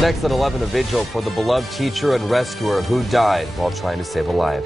Next at 11, a vigil for the beloved teacher and rescuer who died while trying to save a life.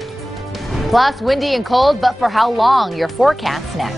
Plus, windy and cold, but for how long? Your forecast next.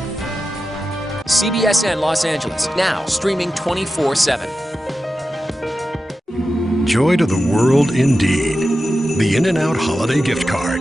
CBSN Los Angeles, now streaming 24 7. Joy to the world indeed. The In N Out holiday gift card.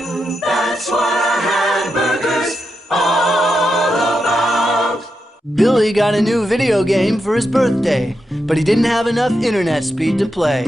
Billy got a new video game for his birthday, but he didn't have enough internet speed to play.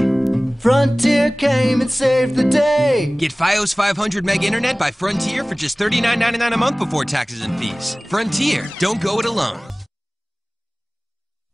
Frontier came and saved the day. Get Fios 500 meg internet by Frontier for just $39.99 a month before taxes and fees. Frontier, don't go it alone.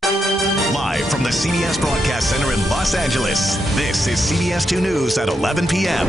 Live from the CBS Broadcast Center in Los Angeles, this is CBS 2 News at 11 p.m.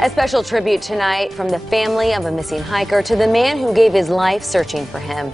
A special tribute tonight from the family of a missing hiker to the man who gave his life searching for him.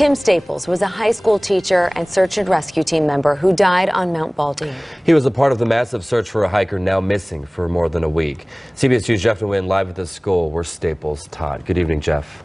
Tim Staples was a high school teacher and search and rescue team member who died on Mount Baldy. He was a part of the massive search for a hiker now missing for more than a week. CBS 2's Jeff Nguyen live at the school where Staples taught. Good evening, Jeff.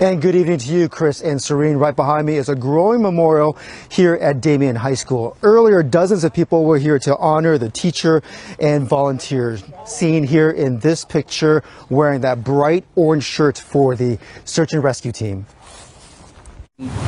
And good evening to you, Chris and Serene. Right behind me is a growing memorial here at Damien High School. Earlier, dozens of people were here to honor the teacher and volunteers seen here in this picture wearing that bright orange shirt for the search and rescue team.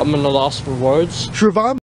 I'm in a loss for words. Shrivan